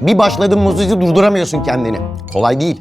Bir başladın Zuzi durduramıyorsun kendini. Kolay değil.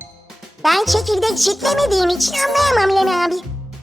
Ben çekirdek çitlemediğim için anlayamam Lemi abi.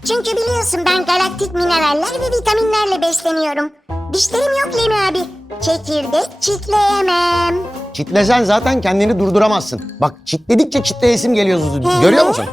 Çünkü biliyorsun ben galaktik mineraller ve vitaminlerle besleniyorum. Dişlerim yok Lemi abi. Çekirdek çitleyemem. Çitlesen zaten kendini durduramazsın. Bak çitledikçe çitleyesim geliyor. Görüyor Hı. musun?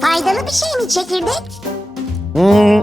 Faydalı bir şey mi çekirdek? Hmm.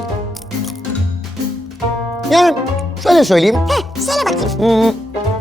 Yani şöyle söyleyeyim. Heh, söyle bakayım. Hmm.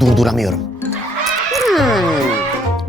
Durduramıyorum.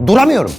Duramıyorum.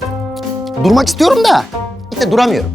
Durmak istiyorum da işte duramıyorum.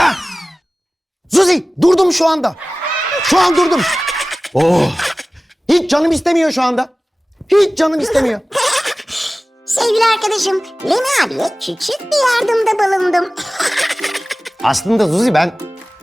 Ah! Zuzi durdum şu anda. Şu an durdum. Oh. Hiç canım istemiyor şu anda. Hiç canım istemiyor. Sevgili arkadaşım Lemi abiye küçük bir yardımda bulundum. Aslında Zuzi ben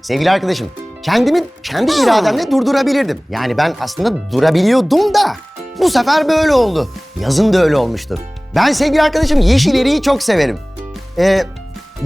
sevgili arkadaşım kendimi kendi irademle durdurabilirdim. Yani ben aslında durabiliyordum da bu sefer böyle oldu. Yazın da öyle olmuştu. Ben sevgili arkadaşım yeşil eriği çok severim. Ee,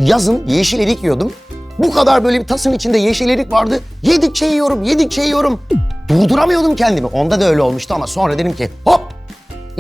yazın yeşil erik yiyordum. Bu kadar böyle bir tasın içinde yeşil erik vardı. Yedikçe yiyorum, yedikçe yiyorum. Durduramıyordum kendimi. Onda da öyle olmuştu ama sonra dedim ki hop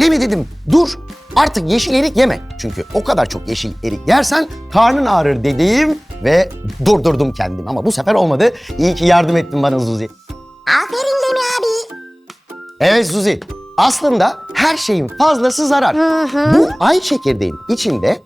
Lemi dedim dur artık yeşil erik yeme. Çünkü o kadar çok yeşil erik yersen karnın ağrır dediğim ve durdurdum kendimi. Ama bu sefer olmadı. İyi ki yardım ettin bana Zuzi. Aferin Lemi abi. Evet Zuzi aslında her şeyin fazlası zarar. Bu ay çekirdeğin içinde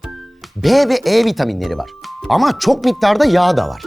B ve E vitaminleri var. Ama çok miktarda yağ da var.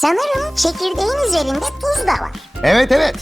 Sanırım çekirdeğin üzerinde tuz da var. Evet evet.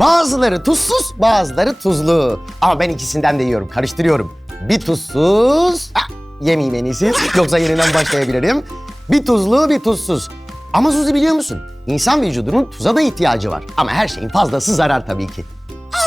Bazıları tuzsuz, bazıları tuzlu. Ama ben ikisinden de yiyorum, karıştırıyorum. Bir tuzsuz, ah, yemeyeyim en iyisi. Yoksa yeniden başlayabilirim. Bir tuzlu, bir tuzsuz. Ama Suzi biliyor musun? İnsan vücudunun tuza da ihtiyacı var. Ama her şeyin fazlası zarar tabii ki.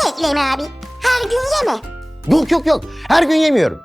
Evet Lemi abi. Her gün yeme. Yok yok yok, her gün yemiyorum.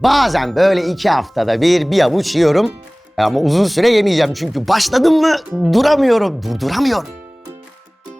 Bazen böyle iki haftada bir, bir avuç yiyorum. Ama uzun süre yemeyeceğim çünkü başladım mı duramıyorum, durduramıyorum.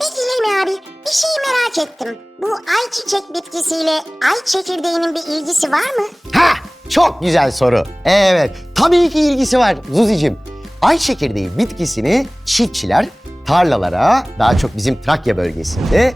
Peki Lemi abi bir şeyi merak ettim. Bu ayçiçek bitkisiyle ay çekirdeğinin bir ilgisi var mı? Ha, çok güzel soru. Evet, tabii ki ilgisi var Zuzi'cim. Ay çekirdeği bitkisini çiftçiler tarlalara, daha çok bizim Trakya bölgesinde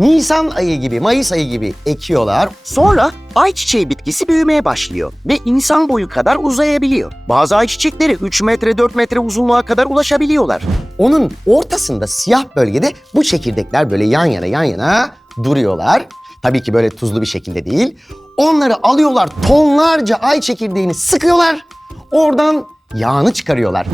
Nisan ayı gibi, Mayıs ayı gibi ekiyorlar. Sonra ayçiçeği bitkisi büyümeye başlıyor ve insan boyu kadar uzayabiliyor. Bazı ayçiçekleri 3 metre 4 metre uzunluğa kadar ulaşabiliyorlar. Onun ortasında siyah bölgede bu çekirdekler böyle yan yana yan yana duruyorlar. Tabii ki böyle tuzlu bir şekilde değil. Onları alıyorlar tonlarca ay çekirdeğini sıkıyorlar. Oradan yağını çıkarıyorlar.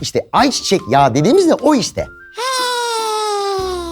İşte ayçiçek yağı dediğimiz de o işte.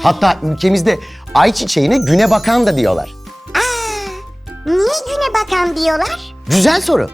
Hatta ülkemizde ayçiçeğine güne bakan da diyorlar. Niye güne bakan diyorlar? Güzel soru.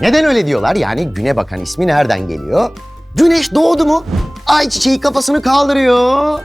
Neden öyle diyorlar? Yani güne bakan ismi nereden geliyor? Güneş doğdu mu ayçiçeği kafasını kaldırıyor.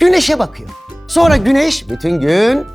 Güneşe bakıyor. Sonra güneş bütün gün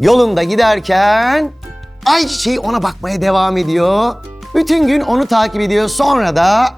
yolunda giderken ayçiçeği ona bakmaya devam ediyor. Bütün gün onu takip ediyor. Sonra da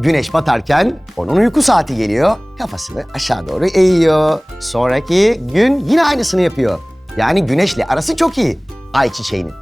güneş batarken onun uyku saati geliyor. Kafasını aşağı doğru eğiyor. Sonraki gün yine aynısını yapıyor. Yani güneşle arası çok iyi ayçiçeğinin.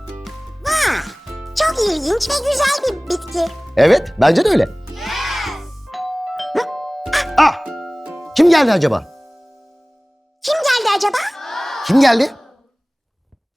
Ha, çok ilginç ve güzel bir bitki. Evet, bence de öyle. Ah! Kim geldi acaba? Kim geldi acaba? Kim geldi?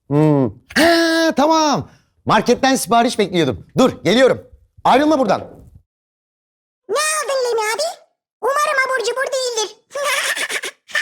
Hmm. Ha, tamam. Marketten sipariş bekliyordum. Dur, geliyorum. Ayrılma buradan.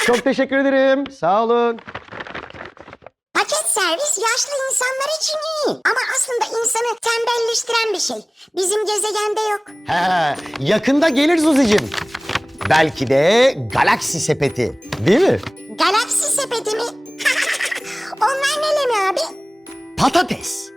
Çok teşekkür ederim. Sağ olun. Paket servis yaşlı insanlar için iyi. Ama aslında insanı tembelleştiren bir şey. Bizim gezegende yok. He, yakında gelir Zuzi'cim. Belki de galaksi sepeti. Değil mi? Galaksi sepeti mi? Onlar ne Lemi abi? Patates.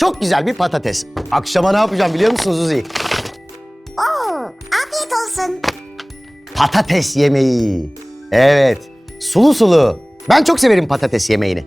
Çok güzel bir patates. Akşama ne yapacağım biliyor musun Zuzi? Oo, afiyet olsun. Patates yemeği. Evet. Sulu sulu. Ben çok severim patates yemeğini.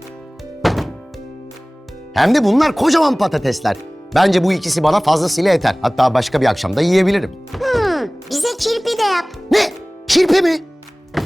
Hem de bunlar kocaman patatesler. Bence bu ikisi bana fazlasıyla yeter. Hatta başka bir akşamda yiyebilirim. Hmm, bize kirpi de yap. Ne? Kirpi mi?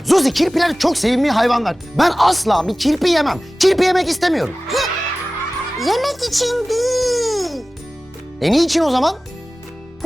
Zuzi kirpiler çok sevimli hayvanlar. Ben asla bir kirpi yemem. Kirpi yemek istemiyorum. Yemek için değil. E niçin o zaman?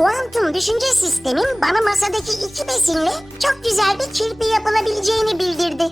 Kuantum düşünce sistemim bana masadaki iki besinle çok güzel bir kirpi yapılabileceğini bildirdi.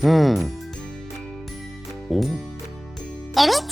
Hmm. Oo, Evet,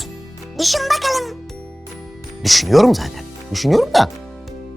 düşün bakalım. Düşünüyorum zaten. Düşünüyorum da.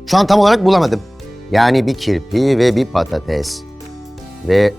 Şu an tam olarak bulamadım. Yani bir kirpi ve bir patates. Ve...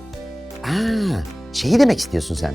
Aa, şeyi demek istiyorsun sen.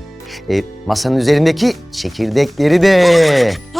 E, masanın üzerindeki çekirdekleri de.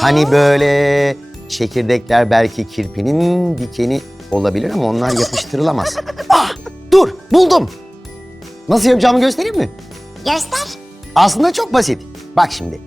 Hani böyle çekirdekler belki kirpinin dikeni olabilir ama onlar yapıştırılamaz. ah, dur buldum. Nasıl yapacağımı göstereyim mi? Göster. Aslında çok basit. Bak şimdi.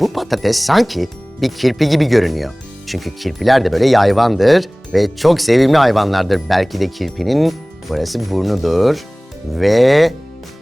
Bu patates sanki bir kirpi gibi görünüyor. Çünkü kirpiler de böyle yayvandır ve çok sevimli hayvanlardır. Belki de kirpinin burası burnudur ve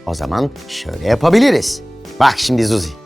o zaman şöyle yapabiliriz. Bak şimdi Zuzi.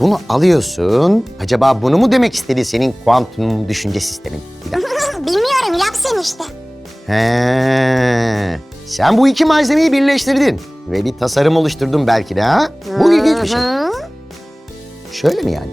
Bunu alıyorsun. Acaba bunu mu demek istedi senin kuantum düşünce sistemin? Bir dakika. Bilmiyorum, yap sen işte. He, sen bu iki malzemeyi birleştirdin ve bir tasarım oluşturdun belki de ha? Bu ilginç bir şey. Şöyle mi yani?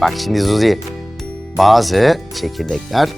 Bak şimdi Zuzi, bazı çekirdekler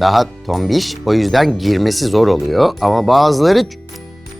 daha tombiş, o yüzden girmesi zor oluyor. Ama bazıları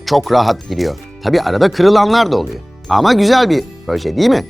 çok rahat giriyor. Tabii arada kırılanlar da oluyor. Ama güzel bir proje değil mi?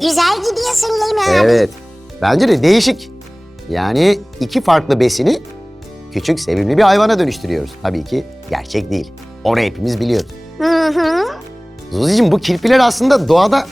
Güzel gidiyorsun Leyla abi. Evet. Bence de değişik. Yani iki farklı besini küçük sevimli bir hayvana dönüştürüyoruz. Tabii ki gerçek değil. Onu hepimiz biliyoruz. Hı hı. Zuzi'cim bu kirpiler aslında doğada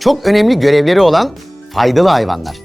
çok önemli görevleri olan faydalı hayvanlar.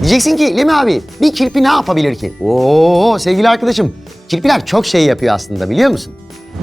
Diyeceksin ki Lemi abi bir kirpi ne yapabilir ki? Oo sevgili arkadaşım kirpiler çok şey yapıyor aslında biliyor musun?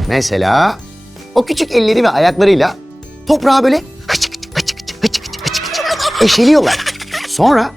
Mesela o küçük elleri ve ayaklarıyla toprağa böyle hıçık hıçık hıçık hıçık hıçık hıçık eşeliyorlar. Sonra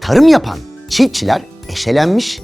tarım yapan çiftçiler eşelenmiş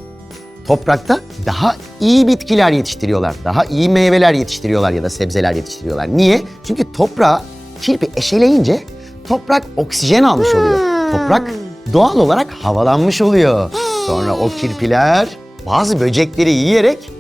toprakta daha iyi bitkiler yetiştiriyorlar. Daha iyi meyveler yetiştiriyorlar ya da sebzeler yetiştiriyorlar. Niye? Çünkü toprağa kirpi eşeleyince toprak oksijen almış oluyor. Toprak doğal olarak havalanmış oluyor. Sonra o kirpiler bazı böcekleri yiyerek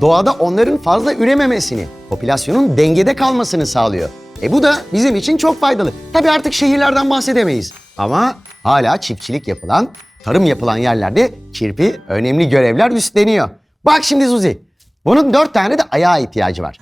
doğada onların fazla ürememesini, popülasyonun dengede kalmasını sağlıyor. E bu da bizim için çok faydalı. Tabii artık şehirlerden bahsedemeyiz. Ama hala çiftçilik yapılan, tarım yapılan yerlerde kirpi önemli görevler üstleniyor. Bak şimdi Zuzi, bunun dört tane de ayağa ihtiyacı var.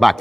Bak,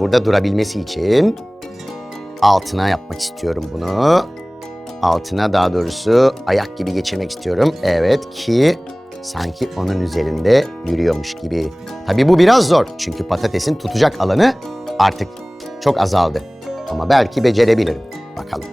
burada durabilmesi için altına yapmak istiyorum bunu. Altına daha doğrusu ayak gibi geçirmek istiyorum. Evet ki sanki onun üzerinde yürüyormuş gibi. Tabii bu biraz zor çünkü patatesin tutacak alanı artık çok azaldı. Ama belki becerebilirim. Bakalım.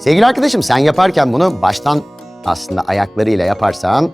Sevgili arkadaşım sen yaparken bunu baştan aslında ayaklarıyla yaparsan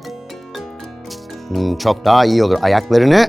hmm, çok daha iyi olur. Ayaklarını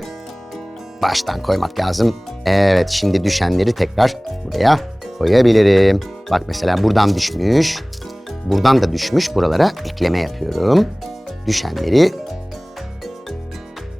baştan koymak lazım. Evet şimdi düşenleri tekrar buraya koyabilirim. Bak mesela buradan düşmüş. Buradan da düşmüş. Buralara ekleme yapıyorum. Düşenleri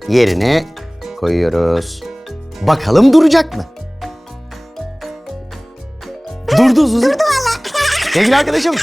yerine koyuyoruz. Bakalım duracak mı? Durdu Zuzi. Durdu valla. Sevgili arkadaşım,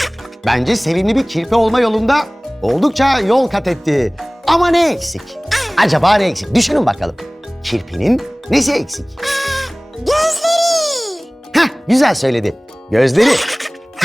bence sevimli bir kirpi olma yolunda oldukça yol kat etti. Ama ne eksik? Acaba ne eksik? Düşünün bakalım. Kirpinin nesi eksik? Gözleri. Heh, güzel söyledi. Gözleri.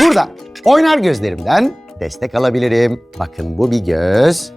Burada oynar gözlerimden destek alabilirim. Bakın bu bir göz.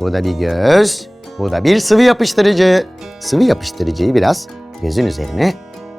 Bu da bir göz. Bu da bir sıvı yapıştırıcı. Sıvı yapıştırıcıyı biraz gözün üzerine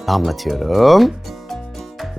damlatıyorum.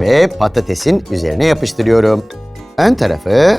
Ve patatesin üzerine yapıştırıyorum. Ön tarafı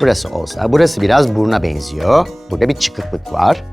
burası olsa, burası biraz buruna benziyor. Burada bir çıkıklık var.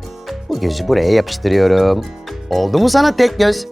Bu gözü buraya yapıştırıyorum. Oldu mu sana tek göz?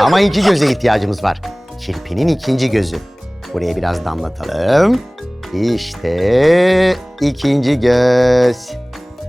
Ama iki göze ihtiyacımız var. Kirpinin ikinci gözü. Buraya biraz damlatalım. İşte ikinci göz.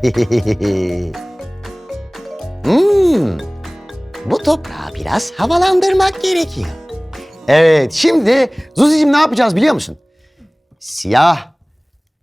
hmm, bu toprağı biraz havalandırmak gerekiyor. Evet, şimdi Zuzi'cim ne yapacağız biliyor musun? Siyah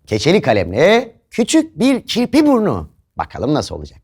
keçeli kalemle küçük bir kirpi burnu. Bakalım nasıl olacak?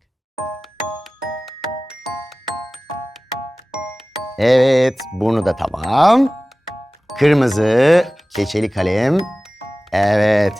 Evet, burnu da tamam. Kırmızı keçeli kalem Evet.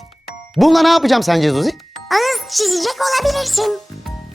Bununla ne yapacağım sence Zuzi? Ağız çizecek olabilirsin.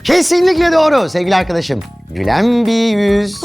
Kesinlikle doğru sevgili arkadaşım. Gülen bir yüz,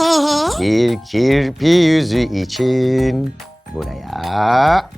bir kirpi yüzü için buraya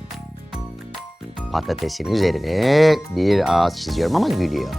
patatesin üzerine bir ağız çiziyorum ama gülüyor.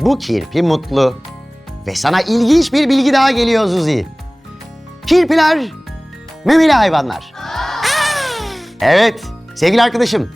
Bu kirpi mutlu. Ve sana ilginç bir bilgi daha geliyor Zuzi. Kirpiler memeli hayvanlar. Evet sevgili arkadaşım.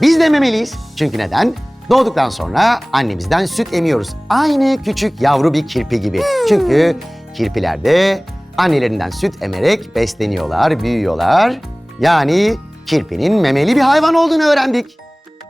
Biz de memeliyiz. Çünkü neden? Doğduktan sonra annemizden süt emiyoruz. Aynı küçük yavru bir kirpi gibi. Çünkü kirpiler de annelerinden süt emerek besleniyorlar, büyüyorlar. Yani kirpinin memeli bir hayvan olduğunu öğrendik.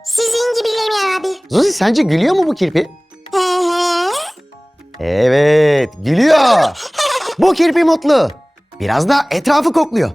Sizin gibi Lemi abi. Zuzi sence gülüyor mu bu kirpi? Hı hı. Evet, gülüyor. Bu kirpi mutlu. Biraz da etrafı kokluyor.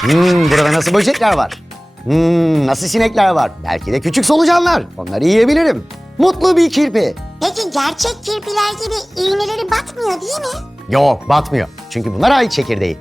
Hmm, burada nasıl böcekler var? Hmm, nasıl sinekler var? Belki de küçük solucanlar. Onları yiyebilirim. Mutlu bir kirpi. Peki gerçek kirpiler gibi iğneleri batmıyor değil mi? Yok, batmıyor. Çünkü bunlar ay çekirdeği.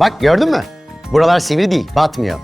Bak gördün mü? Buralar sivri değil, batmıyor.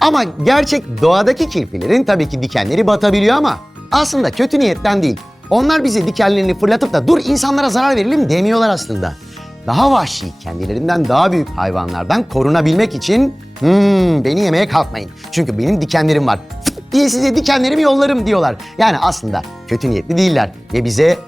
Ama gerçek doğadaki kirpilerin tabii ki dikenleri batabiliyor ama aslında kötü niyetten değil. Onlar bize dikenlerini fırlatıp da dur insanlara zarar verelim demiyorlar aslında. Daha vahşi, kendilerinden daha büyük hayvanlardan korunabilmek için "Hmm, beni yemeye kalkmayın. Çünkü benim dikenlerim var. Diye size dikenlerimi yollarım diyorlar. Yani aslında kötü niyetli değiller ve bize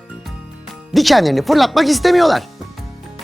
dikenlerini fırlatmak istemiyorlar.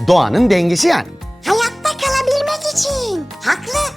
Doğanın dengesi yani. Hayatta kalabilmek için. Haklı.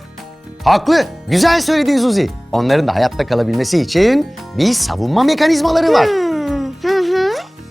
Haklı. Güzel söyledin Zuzi. Onların da hayatta kalabilmesi için bir savunma mekanizmaları var. Hmm.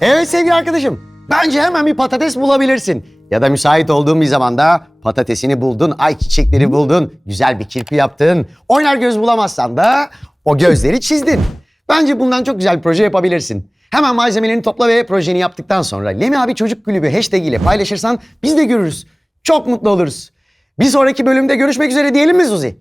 Evet sevgili arkadaşım. Bence hemen bir patates bulabilirsin. Ya da müsait olduğun bir zamanda patatesini buldun, ayçiçekleri buldun, güzel bir kirpi yaptın. Oynar göz bulamazsan da o gözleri çizdin. Bence bundan çok güzel bir proje yapabilirsin. Hemen malzemelerini topla ve projeni yaptıktan sonra Lemi abi Çocuk Kulübü hashtag ile paylaşırsan biz de görürüz. Çok mutlu oluruz. Bir sonraki bölümde görüşmek üzere diyelim mi Zuzi?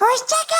Hoşçakalın.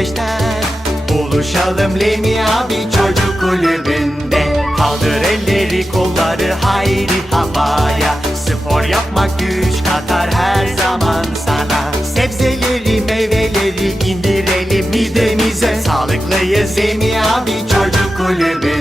Güneşten Buluşalım Lemi abi çocuk kulübünde. Kaldır elleri kolları haydi havaya. Spor yapmak güç katar her zaman sana. Sebzeleri meyveleri indirelim midemize. Sağlıklıyız Lemi abi çocuk kulübünde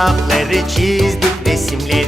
Kitapları, çizdik resimleri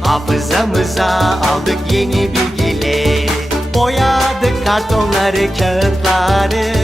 Hafızamıza aldık yeni bilgileri. Boyadık kartonları, kağıtları.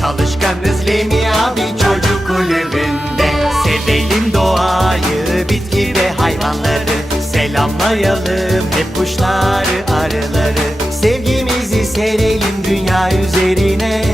Çalışkanız Lemi abi çocuk kulübünde. Sevelim doğayı, bitki ve hayvanları. Selamlayalım hep kuşları, arıları. Sevgimizi serelim dünya üzerine.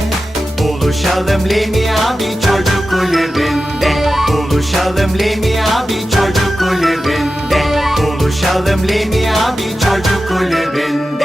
Buluşalım Lemi abi Buluşalım Lemi abi çocuk kulübünde. Buluşalım Lemi abi çocuk kulübünde